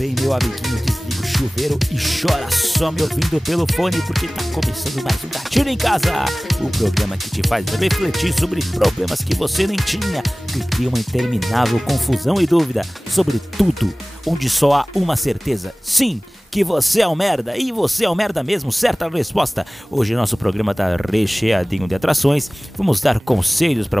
bem, meu amiguinho? Desliga o chuveiro e chora só me ouvindo pelo fone, porque tá começando mais um Gatilho em Casa o programa que te faz refletir sobre problemas que você nem tinha, que cria uma interminável confusão e dúvida sobre tudo, onde só há uma certeza: sim que você é um merda e você é um merda mesmo, certa resposta. Hoje nosso programa tá recheadinho de atrações. Vamos dar conselhos para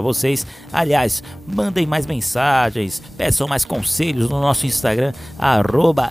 vocês. Aliás, mandem mais mensagens, peçam mais conselhos no nosso Instagram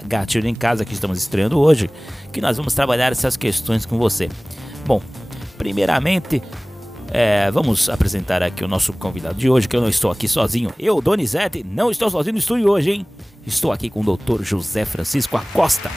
Gatilho em Casa que estamos estreando hoje, que nós vamos trabalhar essas questões com você. Bom, primeiramente é, vamos apresentar aqui o nosso convidado de hoje, que eu não estou aqui sozinho. Eu, Donizete, não estou sozinho no estúdio hoje, hein? Estou aqui com o Dr. José Francisco Acosta.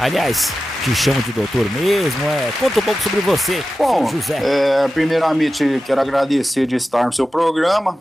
Aliás, te chamo de doutor mesmo. É, conta um pouco sobre você, Bom, José. É, primeiramente, quero agradecer de estar no seu programa.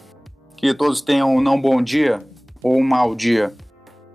Que todos tenham um não bom dia ou um mau dia.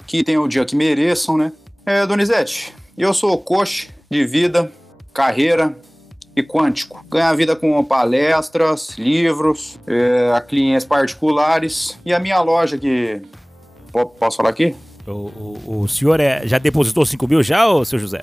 Que tenham o dia que mereçam, né? É, Donizete, eu sou coach de vida, carreira e quântico. Ganho a vida com palestras, livros, é, clientes particulares e a minha loja que... Posso falar aqui? O, o, o senhor é, já depositou 5 mil já, ô, seu José?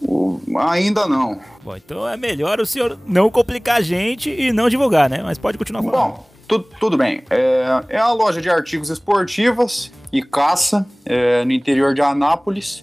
O, ainda não. Bom, então é melhor o senhor não complicar a gente e não divulgar, né? Mas pode continuar falando. Bom, tu, tudo bem. É, é a loja de artigos esportivos e caça é, no interior de Anápolis.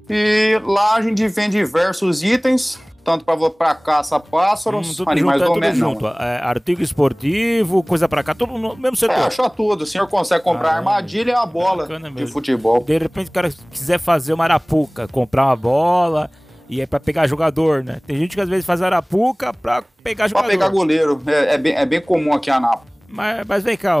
E lá a gente vende diversos itens tanto para caça pássaros, hum, animais junto, é junto. É, artigo esportivo, coisa para cá, tudo no mesmo setor. É, acha tudo. O senhor consegue comprar ah, armadilha e a bola de futebol. De repente o cara quiser fazer uma arapuca, comprar uma bola e é para pegar jogador, né? Tem gente que às vezes faz arapuca para pegar jogador. Para pegar goleiro. É, é, bem, é bem comum aqui em Anápolis. Mas, mas vem cá,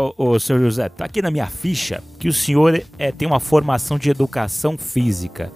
ô, ô, senhor José, tá aqui na minha ficha que o senhor é, tem uma formação de educação física.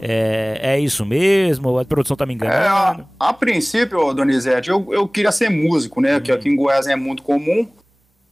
É, é isso mesmo? A produção tá me enganando? É, a, a, princípio, Donizete, eu, eu queria ser músico, né? Uhum. Que aqui em Goiás é muito comum.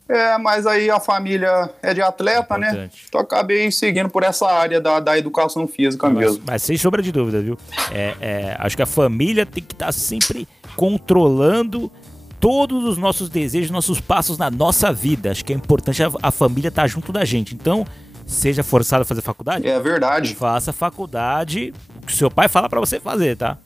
É, mas aí a família é de atleta, é né? Então acabei seguindo por essa área da, da educação física mas, mesmo. Mas sem sombra de dúvida, viu? É, é, acho que a família tem que estar tá sempre controlando todos os nossos desejos, nossos passos na nossa vida. Acho que é importante a, a família estar tá junto da gente. Então, seja forçado a fazer faculdade. É verdade. Faça faculdade, o que seu pai fala para você fazer, tá?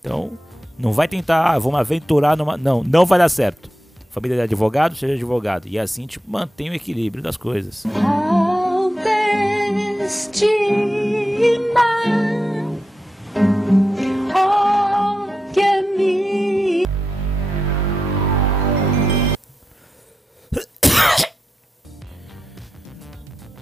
Então, não vai tentar, ah, vamos aventurar numa. Não, não vai dar certo. Família de advogado, seja advogado. E assim, tipo, mantém o equilíbrio das coisas.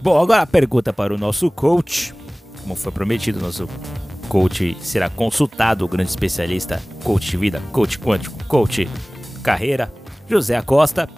Bom, agora a pergunta para o nosso coach. Como foi prometido, nosso coach será consultado, o grande especialista, coach de vida, coach quântico, coach carreira, José Acosta.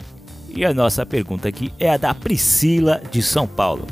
E a nossa pergunta aqui é a da Priscila de São Paulo.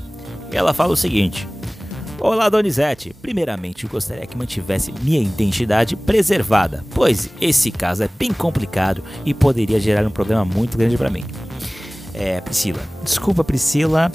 Ela fala o seguinte: Olá, Donizete. Primeiramente, gostaria que mantivesse minha identidade preservada, pois esse caso é bem complicado e poderia gerar um problema muito grande para mim. É, Priscila. Desculpa, Priscila,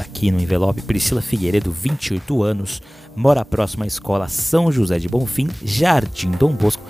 aqui no envelope, Priscila Figueiredo, 28 anos, mora próximo à escola São José de Bonfim, Jardim Dom Bosco.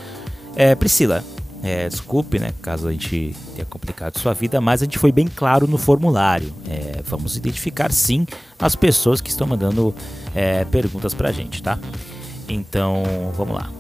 É, Priscila, é, desculpe, né, caso a gente tenha complicado sua vida, mas a gente foi bem claro no formulário. É, vamos identificar sim as pessoas que estão mandando é, perguntas pra gente, tá? Então, vamos lá.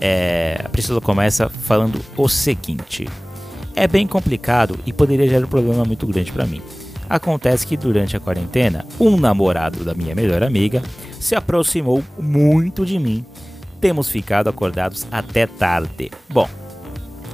É, a Priscila começa falando o seguinte: É bem complicado e poderia gerar um problema muito grande para mim. Acontece que durante a quarentena, um namorado da minha melhor amiga se aproximou muito de mim. Temos ficado acordados até tarde. Bom,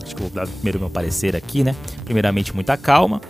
acho que vou dar primeiro meu parecer aqui, né? Primeiramente, muita calma.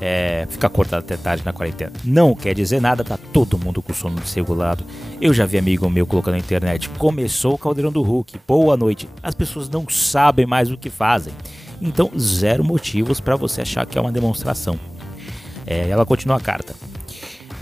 É, ficar acordado até tarde na quarentena não quer dizer nada, tá todo mundo com sono desregulado. Eu já vi amigo meu colocando na internet: começou o caldeirão do Hulk, boa noite. As pessoas não sabem mais o que fazem. Então, zero motivos para você achar que é uma demonstração. É, ela continua a carta.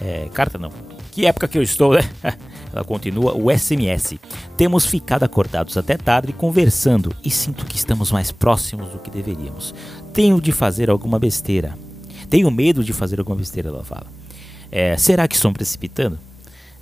É, carta não. Que época que eu estou, né? Ela continua o SMS. Temos ficado acordados até tarde conversando e sinto que estamos mais próximos do que deveríamos. Tenho de fazer alguma besteira. Tenho medo de fazer alguma besteira, ela fala. É, será que estou precipitando?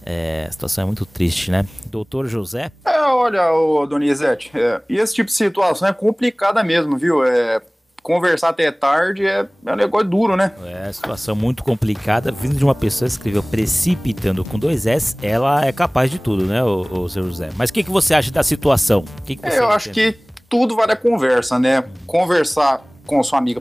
É, a situação é muito triste, né? Doutor José? É, olha, Donizete, é, e esse tipo de situação é complicada mesmo, viu? É, conversar até tarde é, é um negócio duro, né? É, situação muito complicada. Vindo de uma pessoa que escreveu precipitando com dois S, ela é capaz de tudo, né, o, o seu José? Mas o que, que você acha da situação? Que que é, eu acho que tudo vale a conversa, né? Conversar com sua amiga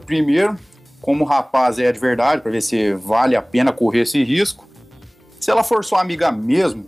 primeiro, como o rapaz é de verdade, para ver se vale a pena correr esse risco. Se ela for sua amiga mesmo,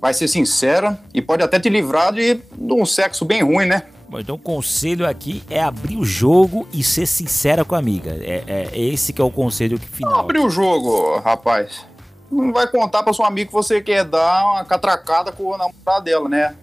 vai ser sincera e pode até te livrar de, de um sexo bem ruim, né? Bom, então o conselho aqui é abrir o jogo e ser sincera com a amiga. É, é esse que é o conselho final. Não abrir o jogo, rapaz. Não vai contar pra sua amiga que você quer dar uma catracada com o namorado dela, né?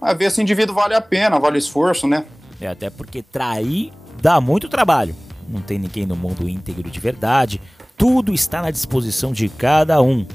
Vai ver se o indivíduo vale a pena, vale o esforço, né? É, até porque trair dá muito trabalho. Não tem ninguém no mundo íntegro de verdade. Tudo está na disposição de cada um.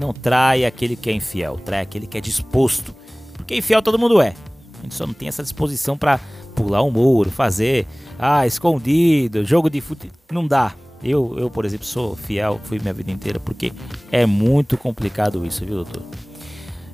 Não trai aquele que é infiel, trai aquele que é disposto. Porque infiel todo mundo é. A gente só não tem essa disposição para pular um muro, fazer, ah, escondido, jogo de futebol. Não dá. Eu, eu, por exemplo, sou fiel, fui minha vida inteira, porque é muito complicado isso, viu, doutor?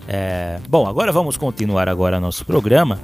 É... Bom, agora vamos continuar agora nosso programa.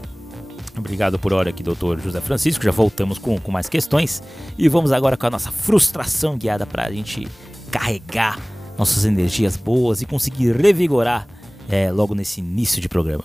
Obrigado por hora aqui, doutor José Francisco. Já voltamos com, com mais questões. E vamos agora com a nossa frustração guiada para a gente carregar nossas energias boas e conseguir revigorar é, logo nesse início de programa.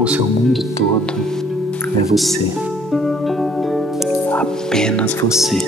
O seu mundo todo é você. Apenas você.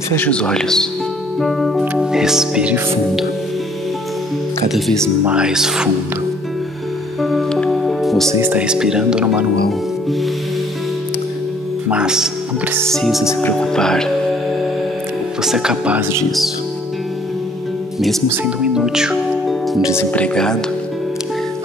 Feche os olhos. Respire fundo. Cada vez mais fundo. Você está respirando no manual. Mas não precisa se preocupar. Você é capaz disso. Mesmo sendo um inútil, um desempregado,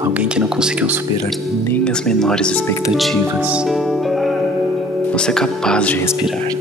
alguém que não conseguiu superar nem as menores expectativas. Você é capaz de respirar.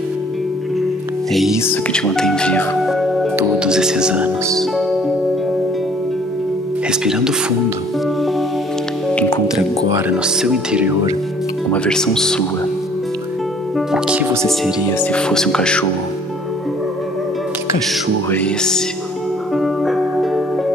É isso que te mantém vivo todos esses anos. Respirando fundo, encontre agora no seu interior uma versão sua. O que você seria se fosse um cachorro? Que cachorro é esse?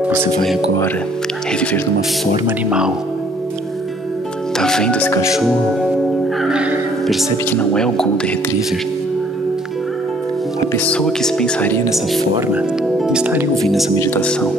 Você vai agora reviver numa forma animal. Tá vendo esse cachorro? Percebe que não é o Golden Retriever? A pessoa que se pensaria nessa forma estaria ouvindo essa meditação,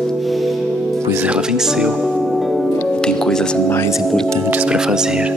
pois ela venceu tem coisas mais importantes para fazer.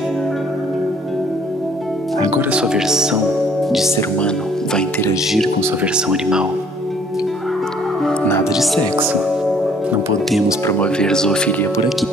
Agora sua versão de ser humano vai interagir com sua versão animal. Nada de sexo não podemos promover zoofilia por aqui.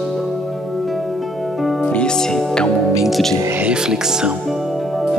Esse é um momento de reflexão,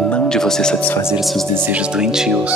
não de você satisfazer seus desejos doentios.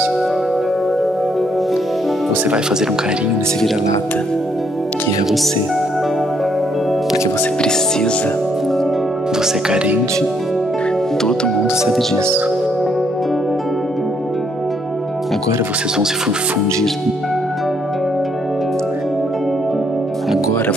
Você vai fazer um carinho nesse vira-lata, que é você. Porque você precisa. Você é carente, todo mundo sabe disso. Agora vocês vão se fundir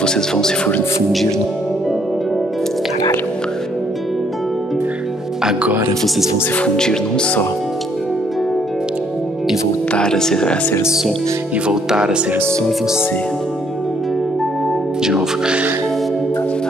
vocês vão se fundir no. Caralho. Agora vocês vão se fundir num só. E voltar a ser, a ser só. E voltar a ser só você. De novo.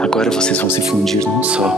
Agora vocês vão se fundir num só.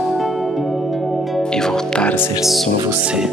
E voltar a ser só você.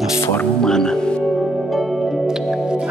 Na forma humana.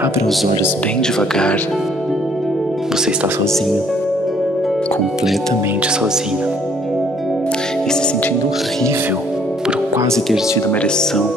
Abra os olhos bem devagar. Você está sozinho, completamente sozinho, e se sentindo horrível por quase ter tido uma ereção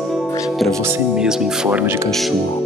para você mesmo em forma de cachorro.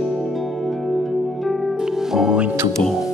Muito bom.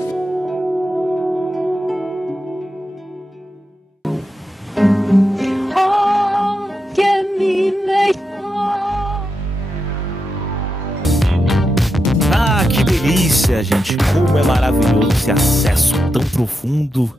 gente, como é maravilhoso esse acesso tão profundo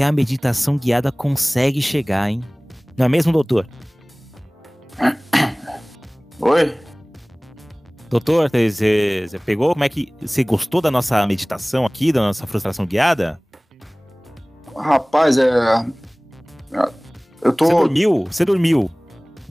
que a meditação guiada consegue chegar, hein? Não é mesmo, doutor? Oi? Doutor, você pegou? Como é que. Você gostou da nossa meditação aqui, da nossa frustração guiada? Rapaz, é. Eu tô. Você dormiu? Você dormiu.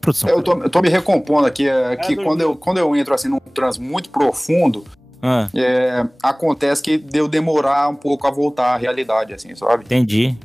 produção? Eu tô, eu tô me recompondo aqui, é que quando eu, quando eu entro assim num trans muito profundo, Ah, é, acontece que deu demorar um pouco a voltar à realidade, assim, sabe? entendi.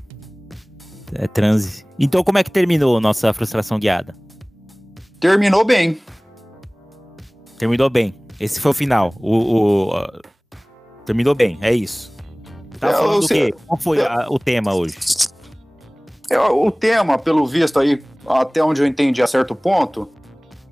É transe. Então como é que terminou nossa frustração guiada? Terminou bem. Terminou bem. Esse foi o final. O, o- a- Terminou bem, é isso. Tá É, falando do quê? Qual foi a- o tema hoje? É, o tema, pelo visto aí, até onde eu entendi a certo ponto,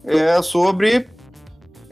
é sobre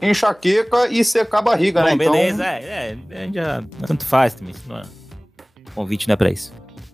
enxaqueca e secar a barriga, né? Bom, beleza, é, é, é, já tanto faz também, isso não é- convite não é pra isso.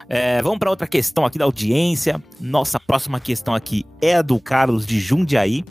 É, vamos pra outra questão aqui da audiência. Nossa próxima questão aqui é a do Carlos de Jundiaí.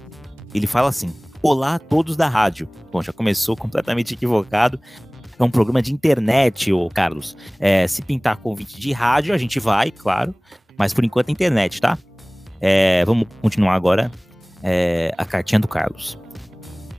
Ele fala assim: Olá a todos da rádio. Bom, já começou completamente equivocado. É um programa de internet, ô Carlos. É, se pintar convite de rádio, a gente vai, claro. Mas por enquanto é internet, tá? É, vamos continuar agora. É, a cartinha do Carlos.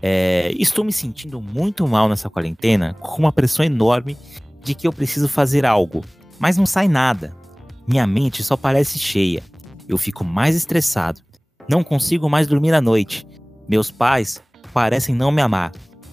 É, estou me sentindo muito mal nessa quarentena, com uma pressão enorme de que eu preciso fazer algo, mas não sai nada. Minha mente só parece cheia. Eu fico mais estressado. Não consigo mais dormir à noite. Meus pais parecem não me amar.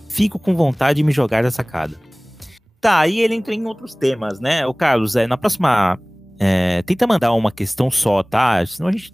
Fico com vontade de me jogar da sacada. Tá, aí ele entra em outros temas, né? O Carlos, é, na próxima. é, tenta mandar uma questão só, tá? Senão a gente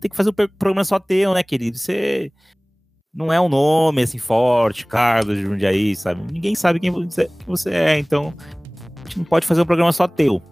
tem que fazer o programa só teu, né, querido? Você não é um nome assim forte, Carlos de Jundiaí, sabe? Ninguém sabe quem você, é, então a gente não pode fazer um programa só teu.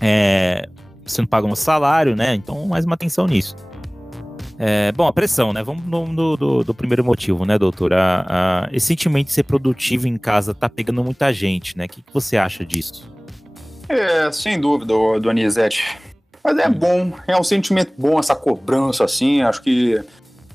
É, você não paga um salário, né? Então mais uma atenção nisso. É, bom, a pressão, né? Vamos no, no- do, do primeiro motivo, né, doutor? A- a- esse sentimento de ser produtivo em casa tá pegando muita gente, né? O que, que você acha disso? É, sem dúvida, Donizete. Mas é bom, é um sentimento bom essa cobrança, assim, acho que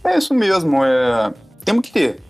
é isso mesmo, é, temos que ter.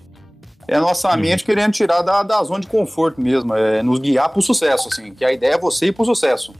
É a nossa Uhum. mente querendo tirar da, da zona de conforto mesmo, é nos guiar pro sucesso, assim, que a ideia é você ir pro sucesso.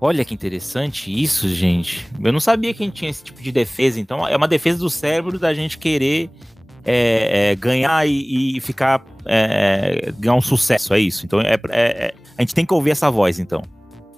Olha que interessante isso, gente. Eu não sabia que a gente tinha esse tipo de defesa. Então, é uma defesa do cérebro da gente querer é, é, ganhar e, e ficar. é, ganhar um sucesso, é isso. Então, é, é- é- a gente tem que ouvir essa voz, então.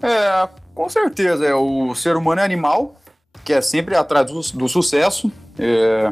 É, com certeza, o ser humano é animal, que é sempre atrás do, do sucesso, é,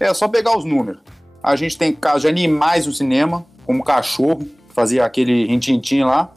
é só pegar os números. A gente tem casos de animais no cinema, como cachorro, que fazia aquele rintintim lá,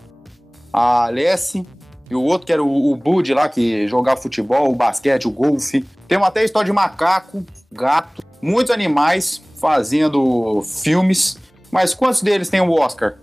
a Alessi, e o outro que era o, o Bud lá, que jogava futebol, o basquete, o golfe. Temos até história de macaco, gato, muitos animais fazendo filmes, mas quantos deles têm o Oscar?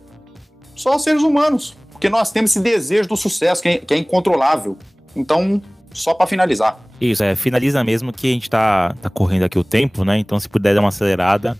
Só seres humanos, porque nós temos esse desejo do sucesso que é, que é incontrolável. Então, só para finalizar. Isso, é, finaliza mesmo que a gente tá, tá correndo aqui o tempo, né? Então, se puder dar uma acelerada,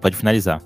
pode finalizar.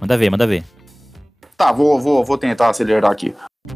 Manda ver, manda ver. Tá, vou, vou, vou tentar acelerar aqui.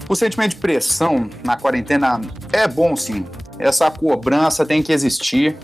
O sentimento de pressão na quarentena é bom sim. Essa cobrança tem que existir.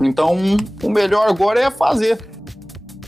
Então, o melhor agora é fazer.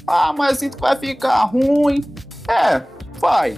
Ah, mas isso vai ficar ruim. É, vai.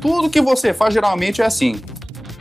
Tudo que você faz geralmente é assim.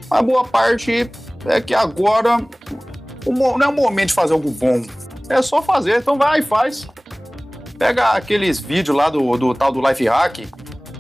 A boa parte é que agora não é o momento de fazer algo bom. É só fazer, então vai e faz. Pega aqueles vídeos lá do, do tal do Life Hack,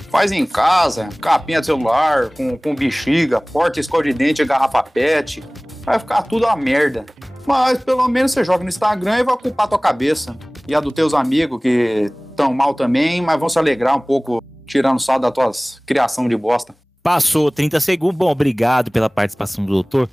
faz em casa, capinha de celular, com, com bexiga, porta escova de dente, garrafa pet. Vai ficar tudo uma merda. Mas pelo menos você joga no Instagram e vai ocupar tua cabeça. E a dos teus amigos que estão mal também, mas vão se alegrar um pouco tirando sal da tua criação de bosta. Passou 30 segundos. Bom, obrigado pela participação do doutor.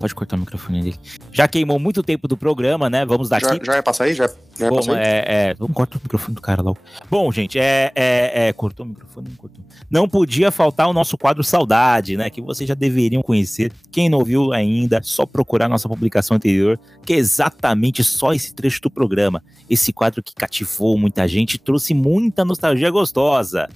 Pode cortar o microfone dele. Já queimou muito tempo do programa, né? Vamos daqui. Já, já é pra sair? Já, já é Bom, pra sair? é, é, vamos cortar o microfone do cara logo. Bom, gente, é, é, é, cortou o microfone, não cortou. Não podia faltar o nosso quadro Saudade, né? Que vocês já deveriam conhecer. Quem não ouviu ainda, só procurar nossa publicação anterior, que é exatamente só esse trecho do programa. Esse quadro que cativou muita gente trouxe muita nostalgia gostosa.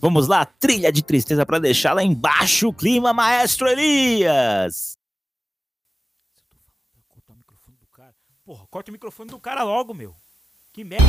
Vamos lá, trilha de tristeza para deixar lá embaixo o clima, maestro Elias. Cortar o microfone do cara. Porra, corta o microfone do cara logo, meu. Que merda.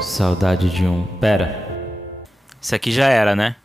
Saudade de um. Pera. Isso aqui já era, né?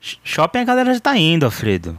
Sh- Shopping a galera já tá indo, Alfredo.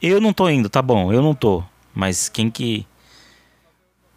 Eu não tô indo, tá bom, eu não tô. Mas quem que.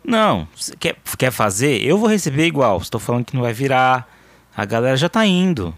Não, quer, quer fazer? Eu vou receber igual. Estou falando que não vai virar. A galera já tá indo.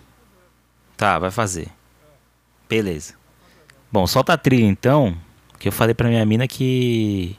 Tá, vai fazer. Beleza. Bom, solta a trilha então. Que eu falei pra minha mina que.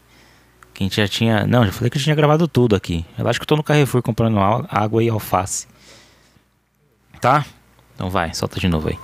Que a gente já tinha. Não, já falei que eu tinha gravado tudo aqui. Eu acho que eu tô no Carrefour comprando água e alface. Tá? Então vai, solta de novo aí.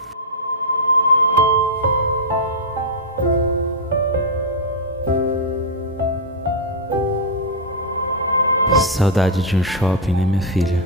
Saudade de um shopping, né, minha filha?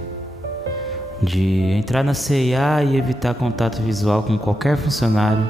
De entrar na CIA e evitar contato visual com qualquer funcionário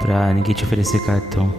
pra ninguém te oferecer cartão.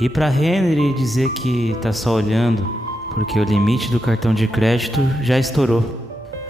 Ir pra Henry e dizer que tá só olhando porque o limite do cartão de crédito já estourou.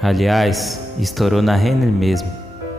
Aliás, estourou na Henry mesmo,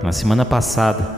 na semana passada.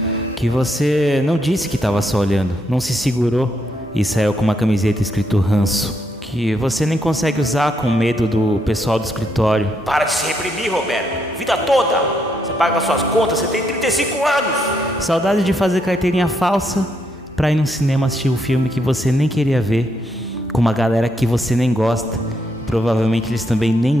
Que você não disse que tava só olhando, não se segurou e saiu com uma camiseta escrito ranço que você nem consegue usar com medo do pessoal do escritório. Para de se reprimir, Roberto. Vida toda. Você paga suas contas, você tem 35 anos. Saudade de fazer carteirinha falsa pra ir no cinema assistir um filme que você nem queria ver, com uma galera que você nem gosta. Provavelmente eles também nem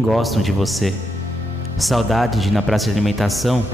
gostam de você. Saudade de ir na praça de alimentação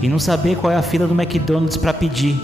e não saber qual é a fila do McDonald's para pedir.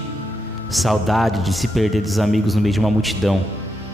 Saudade de se perder dos amigos no meio de uma multidão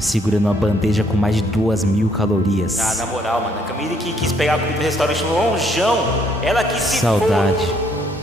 segurando uma bandeja com mais de duas mil calorias. Ah, na moral, mano, a Camille que quis pegar comida no restaurante longeão, ela quis se Saudade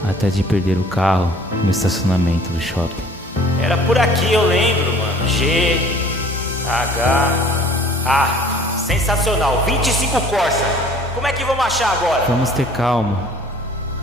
até de perder o carro no estacionamento do shopping. Era por aqui, eu lembro, mano. G, H, A. Sensacional, 25 Corsa. Como é que vamos achar agora? Vamos ter calma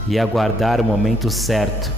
e aguardar o momento certo.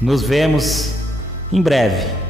Nos vemos em breve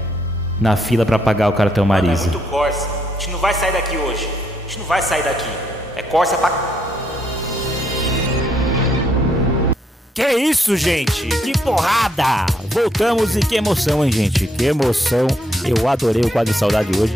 na fila para pagar o cartão Marisa. é muito Corsa. A gente não vai sair daqui hoje. A gente não vai sair daqui. É Corsa pra. Que isso, gente? Que porrada! Voltamos e que emoção, hein, gente? Que emoção! Eu adorei o quadro de saudade hoje.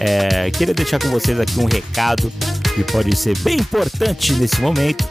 É, queria deixar com vocês aqui um recado que pode ser bem importante nesse momento.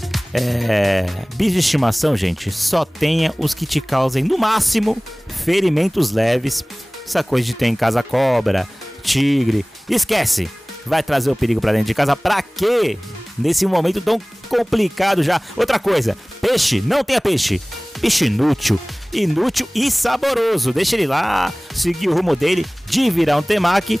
É, bis de estimação, gente, só tenha os que te causem no máximo ferimentos leves essa coisa de ter em casa cobra, tigre, esquece. Vai trazer o perigo para dentro de casa pra quê? Nesse momento tão complicado já. Outra coisa, peixe, não tenha peixe. Peixe inútil, inútil e saboroso. Deixa ele lá, seguir o rumo dele de virar um temaki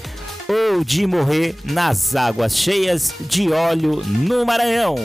ou de morrer nas águas cheias de óleo no Maranhão.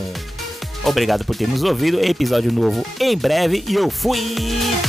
Obrigado por ter nos ouvido. Episódio novo em breve e eu fui.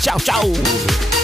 Tchau, tchau.